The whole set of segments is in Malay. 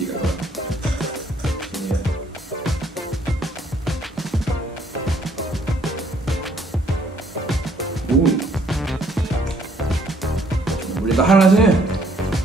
Sini ya. Uh. Boleh tahan rasanya.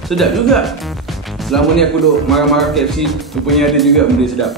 Sedap juga. Selama ni aku duk marah-marah KFC, rupanya ada juga benda sedap.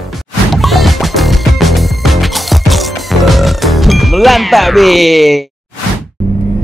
Melantak be.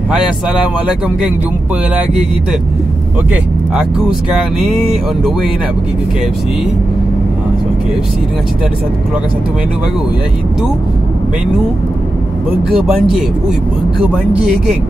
Hai Assalamualaikum geng. Jumpa lagi kita. Okay Aku sekarang ni On the way nak pergi ke KFC ha, Sebab KFC dengan cerita ada satu, Keluarkan satu menu baru Iaitu Menu Burger banjir. Ui burger banjir geng.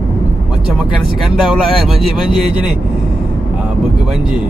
Macam makan nasi kandar pula kan Banjir-banjir macam ni. Ha, Burger banjir.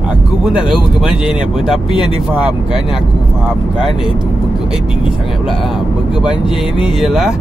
Aku pun tak tahu burger banjir ni apa Tapi yang difahamkan Yang aku fahamkan Iaitu burger Eh tinggi sangat pula. Ha. Burger banjir ni ialah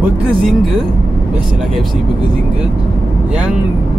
Burger Zinger Biasalah KFC Burger Zinger Yang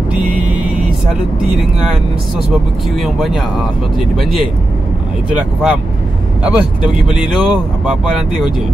disaluti dengan sos barbecue yang banyak. Ha, Sebab tu jadi banjir. Ha, Itulah aku faham. Tak apa Kita pergi beli dulu. Apa-apa nanti kau je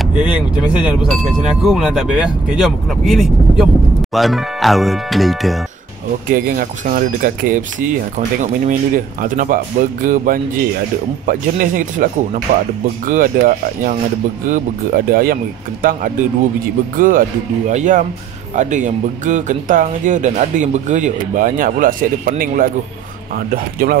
Okay geng Macam biasa jangan lupa subscribe channel aku. Melantak Beb ya. Okay jom Aku nak pergi ni. Jom. One hour later. Okey geng aku sekarang ada dekat KFC ha, Kau tengok menu-menu dia. Ha, Tu nampak burger banjir. Ada empat jenis ni kita silap aku. Nampak ada burger Ada yang ada burger Burger ada ayam kentang. Ada dua biji burger Ada dua ayam. Ada yang burger kentang je Dan ada yang burger je eh, Banyak pula set dia pening pula aku. Ha, Dah. Jom lah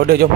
order jom.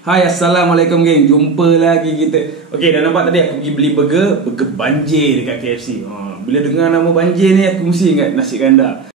Hai Assalamualaikum geng. Jumpa lagi kita. Okay dah nampak tadi aku pergi beli burger Burger banjir dekat KFC ha, Bila dengar nama banjir ni aku mesti ingat nasi kandar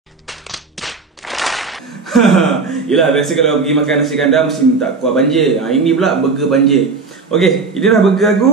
Yelah biasa kalau pergi makan nasi kandar Mesti minta kuah banjir. Ha, Ini pula burger banjir. Okay inilah burger aku.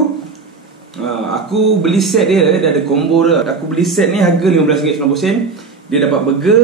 Ha, Aku beli set dia. Dia ada combo dia. Aku beli set ni harga RM15.90 Dia dapat burger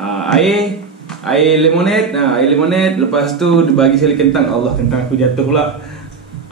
ha, Air Air lemonade. Ha, Air lemonade. Lepas tu dia bagi sekali kentang. Allah kentang aku jatuh pula.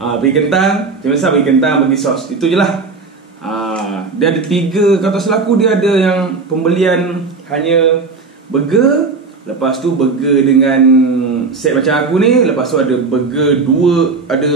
Ha, Bagi kentang. Macam biasa bagi kentang Bagi sos. Itu je lah. Ha, Dia ada tiga. Kata selaku dia ada yang Pembelian Hanya Burger Lepas tu burger dengan Set macam aku ni Lepas tu ada burger Dua Ada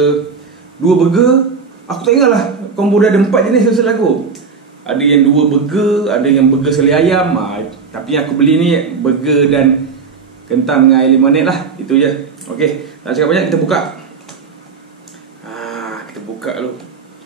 Dua burger. Aku tak ingat lah Combo dia ada empat jenis Kata aku. Ada yang dua burger Ada yang burger sekali ayam. Ha, Tapi yang aku beli ni Burger dan Kentang dengan air lemonade lah. Itu je. Okay Tak cakap banyak Kita buka. Ha, Kita buka dulu.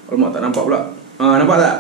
Alamak tak nampak pula. Ha, Nampak tak?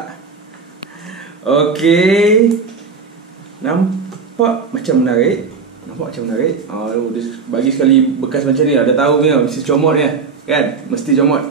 Okay Nampak macam menarik Nampak macam menarik ha, Dia bagi sekali bekas macam ni Dah tahu ni Mesti comot ni Kan? Mesti comot.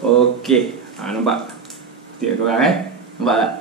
Okay ha, Nampak? Tengok korang eh? Nampak tak?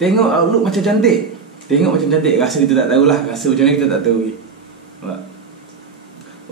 Tengok outlook macam cantik. Tengok macam cantik. Rasa kita tak tahulah. Rasa macam ni kita tak tahu Nampak?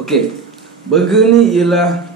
Okay Burger ni ialah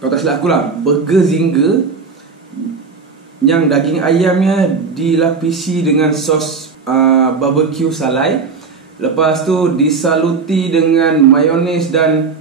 Kau tak silap aku lah Burger Zinger Yang daging ayamnya Dilapisi dengan sos uh, Barbecue salai Lepas tu disaluti dengan mayonis dan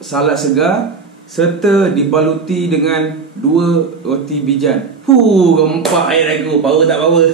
salad segar serta dibaluti dengan dua roti bijan. Huh, gempak air aku. Power tak power?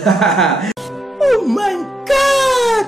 oh my god.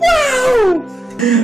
Wow.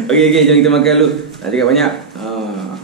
Okey okey, jom kita makan dulu. Nak cakap banyak. Ha,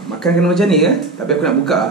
makan kena macam ni ke? Tapi aku nak buka.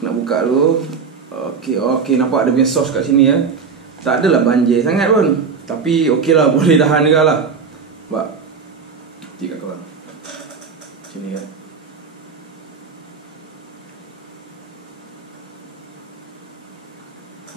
Aku nak buka dulu. Okey, okey nampak ada punya sos kat sini ya. Tak adalah banjir sangat pun. Tapi okey lah, boleh tahan juga lah. Nampak? Tiga kawan. Sini ya.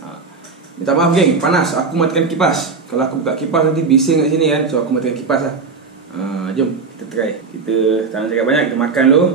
Ha. Minta maaf geng, panas. Aku matikan kipas. Kalau aku buka kipas nanti bising kat sini kan. So aku matikan kipas lah. Ha, jom kita try. Kita tak nak cakap banyak, kita makan dulu.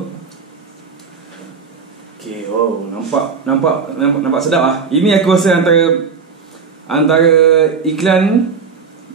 Okay, oh nampak nampak nampak, nampak sedap ah. Ini aku rasa antara antara iklan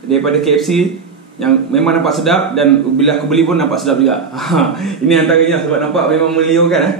daripada KFC yang memang nampak sedap dan bila aku beli pun nampak sedap juga. Ini antaranya sebab nampak memang meliurkan eh.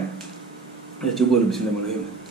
Ya cuba dulu bismillahirrahmanirrahim.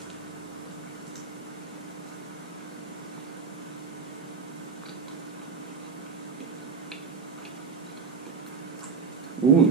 Uh.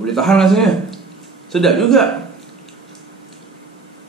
Boleh tahan rasanya Sedap juga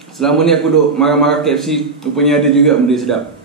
Selama ni aku duk marah-marah KFC Rupanya ada juga benda sedap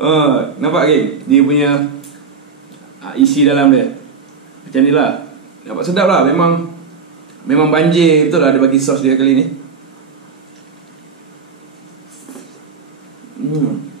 uh, nampak ke dia punya uh, isi dalam dia macam ni lah nampak sedap lah memang memang banjir betul lah dia bagi sos dia kali ni hmm.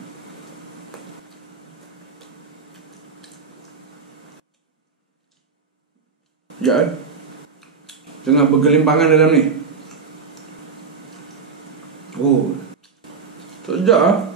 Sekejap eh. Tengah bergelimpangan dalam ni. Oh. Sedap ah.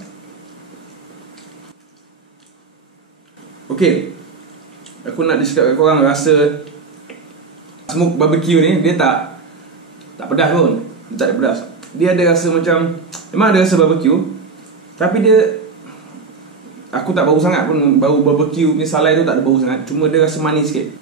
Okay Aku nak discard kat korang rasa Smoke barbecue ni Dia tak Tak pedas pun. Dia tak ada pedas. Dia ada rasa macam Memang ada rasa barbecue Tapi dia Aku tak bau sangat pun Bau barbecue ni salai tu tak ada bau sangat. Cuma dia rasa manis sikit.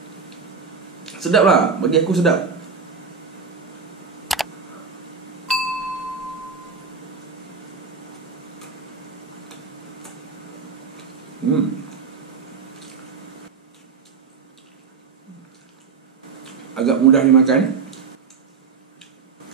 Sedap lah. Bagi aku sedap Hmm agak mudah dimakan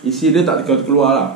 Isi dia tak keluar-keluar lah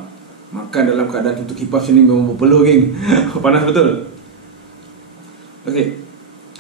Makan dalam keadaan tutup kipas ni memang berpeluh geng. Panas betul? Okay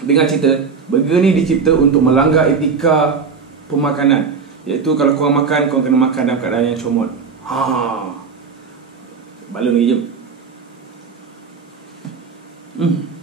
Dengan cerita. Burger ni dicipta untuk melanggar etika pemakanan. Iaitu kalau korang makan, korang kena makan dalam keadaan yang comot. Ha. Balon lagi jom. Hmm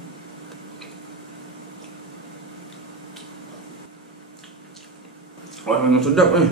Wah, sedap eh.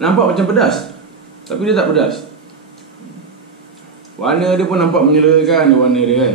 Nampak macam pedas. Tapi dia tak pedas. Warna dia pun nampak menyelerakan warna dia kan.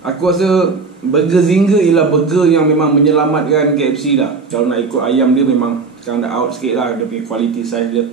Aku rasa burger Zinger ialah burger yang memang menyelamatkan KFC dah. Kalau nak ikut ayam dia memang sekarang dah out sikit lah dia punya quality size dia.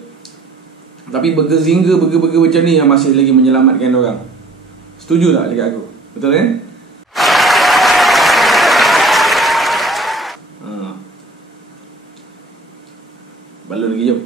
Tapi burger Zinger, burger-burger macam ni yang masih lagi menyelamatkan orang. Setuju tak cakap aku? Betul kan? Eh? Balon lagi jom.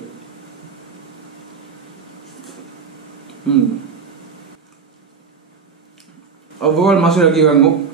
Hmm. Overall masih lagi rangup.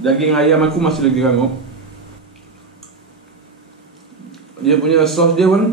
Daging ayam aku masih lagi rangup. Dia punya sos dia pun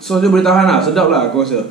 Sos dia boleh tahan lah Sedap lah aku rasa.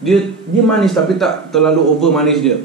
Dia dia manis tapi tak terlalu over manis dia.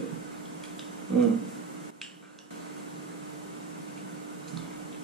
Hmm.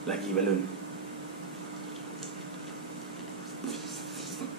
Lagi balon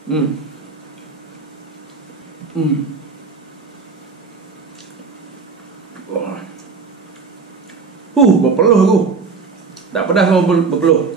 Hmm. Hmm. Wah. Huh, berpeluh aku. Tak pedas sama berpeluh.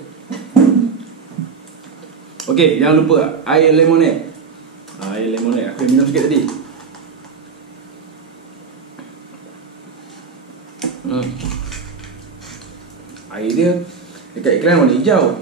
Okey, jangan lupa air lemonade. Air lemonade aku minum sikit tadi. Hmm. Air dia dekat iklan warna hijau.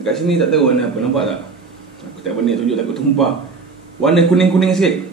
Dekat sini tak tahu warna apa, nampak tak? Aku tak benda tunjuk takut tumpah. Warna kuning-kuning sikit.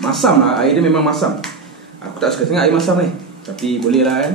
Masam lah, air dia memang masam. Aku tak suka sangat air masam ni. Tapi boleh lah kan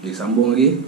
Okay, sambung lagi.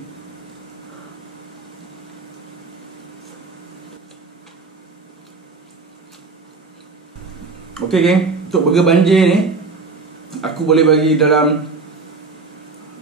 Okay geng, untuk burger banjir ni Aku boleh bagi dalam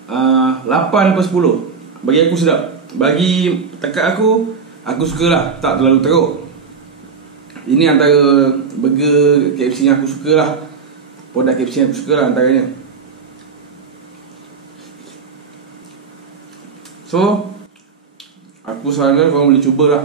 uh, 8 per 10 Bagi aku sedap bagi tekak aku Aku sukalah Tak terlalu teruk. Ini antara Burger KFC yang aku suka lah Produk KFC yang aku suka lah antaranya. So Aku sarankan korang boleh cuba lah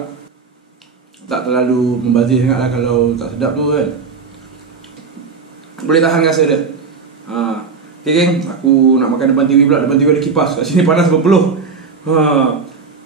Tak terlalu membazir sangat lah Kalau tak sedap tu kan. Boleh tahan rasa dia. Ha. Okay geng. Aku nak makan depan TV pula. Depan TV ada kipas. Kat sini panas berpeluh. Ha.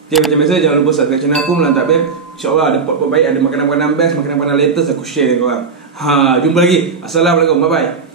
Okay, macam biasa jangan lupa subscribe channel aku Melantak Beb InsyaAllah ada pot-pot baik Ada makanan-makanan best Makanan-makanan latest Aku share dengan korang. Ha, Jumpa lagi. Assalamualaikum. Bye-bye